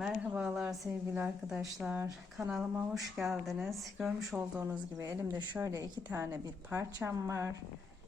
Merhabalar sevgili arkadaşlar. Kanalıma hoş geldiniz. Görmüş olduğunuz gibi elimde şöyle iki tane bir parçam var.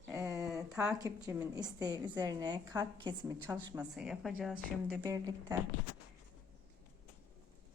Ee, takipçimin isteği üzerine kalp kesimi çalışması yapacağız şimdi birlikte.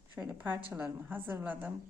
Şöyle parçalarımı hazırladım.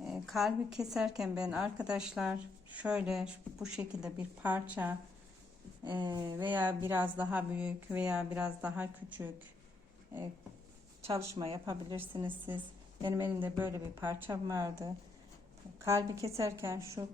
Ee, kalbi keserken ben arkadaşlar şöyle bu şekilde bir parça veya biraz daha büyük veya biraz daha küçük e, çalışma yapabilirsiniz siz. Benim elimde böyle bir parçam vardı. Kalbi keserken şu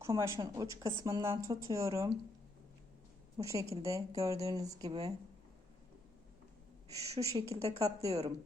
kumaşın uç kısmından tutuyorum. Bu şekilde gördüğünüz gibi şu şekilde katlıyorum.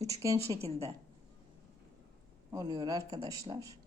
Üçgen şekilde oluyor arkadaşlar.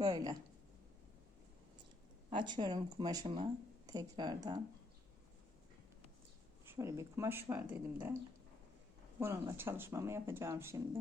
Böyle. Açıyorum kumaşımı tekrardan. Şöyle bir kumaş var elimde. Bununla çalışmamı yapacağım şimdi.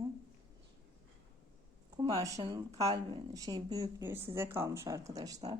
Kumaşın kalbi şey büyüklüğü size kalmış arkadaşlar.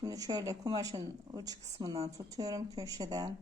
Şimdi şöyle kumaşın uç kısmından tutuyorum köşeden.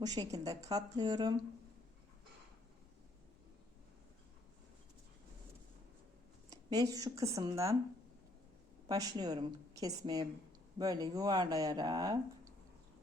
Bu şekilde katlıyorum. Ve şu kısımdan başlıyorum kesmeye böyle yuvarlayarak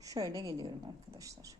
şöyle geliyorum arkadaşlar.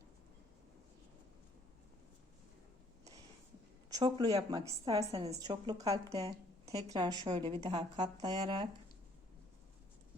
Çoklu yapmak isterseniz çoklu kalpte tekrar şöyle bir daha katlayarak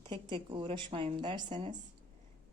tek tek uğraşmayayım derseniz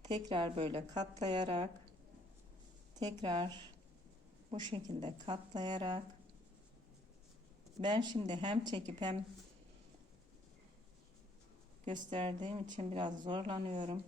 tekrar böyle katlayarak tekrar bu şekilde katlayarak ben şimdi hem çekip hem gösterdiğim için biraz zorlanıyorum.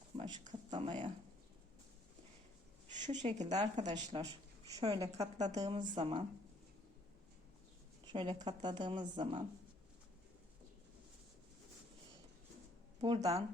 Kumaşı katlamaya. Şu şekilde arkadaşlar şöyle katladığımız zaman şöyle katladığımız zaman buradan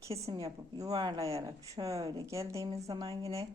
kesim yapıp yuvarlayarak şöyle geldiğimiz zaman yine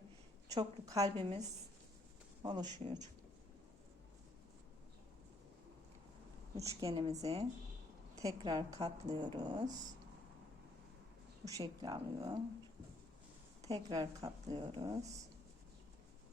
çoklu kalbimiz oluşuyor. Üçgenimizi tekrar katlıyoruz. Bu şekli alıyor. Tekrar katlıyoruz.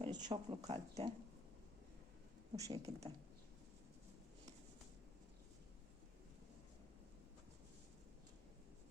Böyle çoklu kalpte bu şekilde.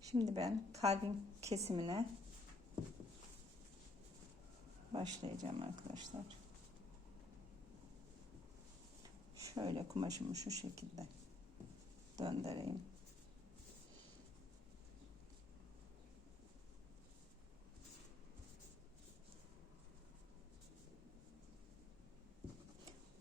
Şimdi ben kalbin kesimine başlayacağım arkadaşlar. Şöyle kumaşımı şu şekilde döndüreyim.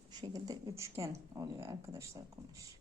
Bu şekilde üçgen oluyor arkadaşlar kumaş.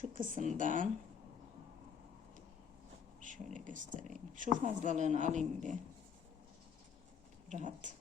Şu kısımdan şöyle göstereyim. Şu fazlalığını alayım bir. Rahat.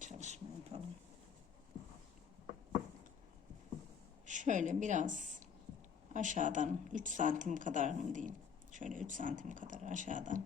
Çalışma yapalım. Şöyle biraz aşağıdan 3 santim kadar mı diyeyim. Şöyle 3 santim kadar aşağıdan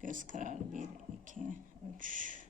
göz kararı 1 2 3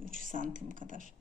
3 santim kadar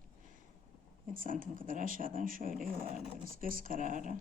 3 santim kadar aşağıdan şöyle yuvarlıyoruz göz kararı.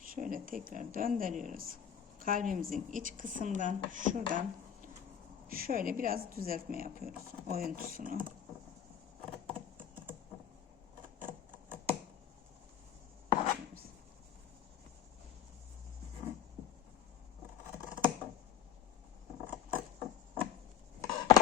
Şöyle tekrar döndürüyoruz kalbimizin iç kısımdan şuradan şöyle biraz düzeltme yapıyoruz oyuntusunu.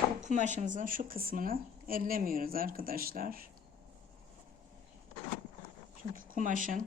Bu kumaşımızın şu kısmını ellemiyoruz arkadaşlar. Çünkü kumaşın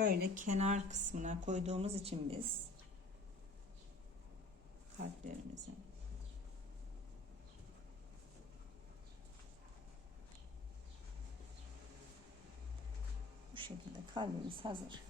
şöyle kenar kısmına koyduğumuz için biz kalplerimizi bu şekilde kalbimiz hazır.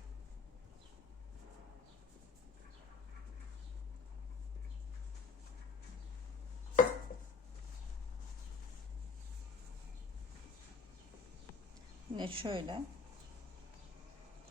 Yine şöyle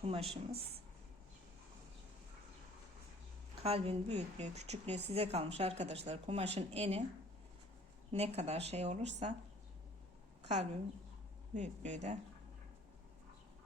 kumaşımız. Kalbin büyüklüğü, küçüklüğü size kalmış arkadaşlar. Kumaşın eni ne kadar şey olursa kalbin büyüklüğü de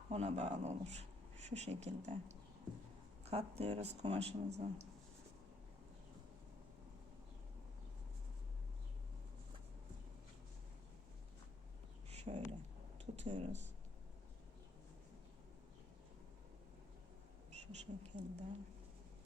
ona bağlı olur. Şu şekilde katlıyoruz kumaşımızı. Şöyle tutuyoruz. Şu şekilde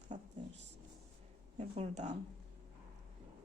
katlıyoruz. Ve buradan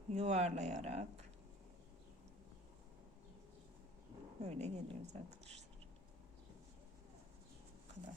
yuvarlayarak böyle geliyoruz arkadaşlar. Bu kadar.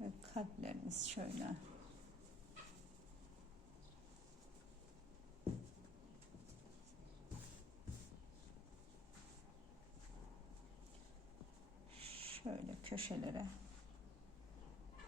Ve kalplerimiz şöyle. şöyle köşelere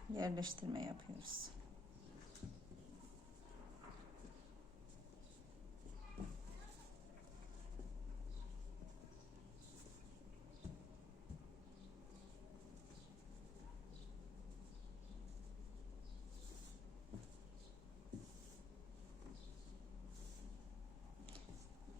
yerleştirme yapıyoruz.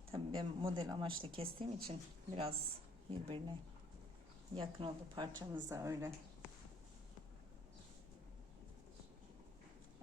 Tabii ben model amaçlı kestiğim için biraz birbirine yakın oldu parçamız da öyle.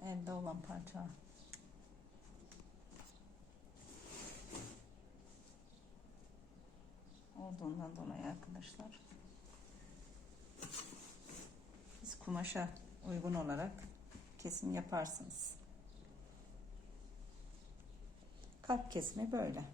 Elde olan parça. Olduğundan dolayı arkadaşlar. Biz kumaşa uygun olarak kesim yaparsınız. Kalp kesimi böyle.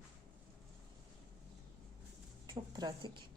Çok pratik.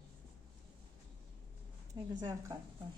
Ne güzel kalpler.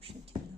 Bu şekilde.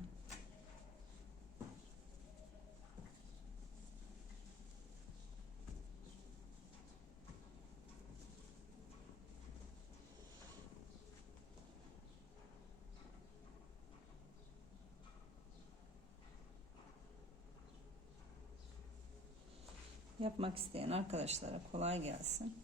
Yapmak isteyen arkadaşlara kolay gelsin.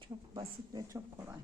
Çok basit ve çok kolay.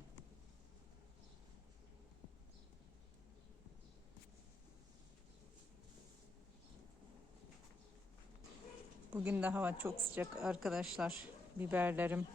Bugün de hava çok sıcak arkadaşlar. Biberlerim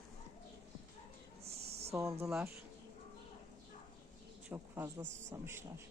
soldular. Çok fazla susamışlar.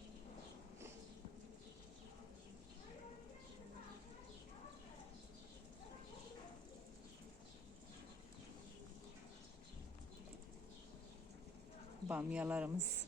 Bamyalarımız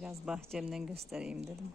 Biraz bahçemden göstereyim dedim.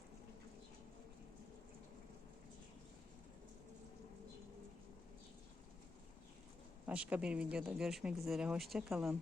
Başka bir videoda görüşmek üzere. Hoşçakalın.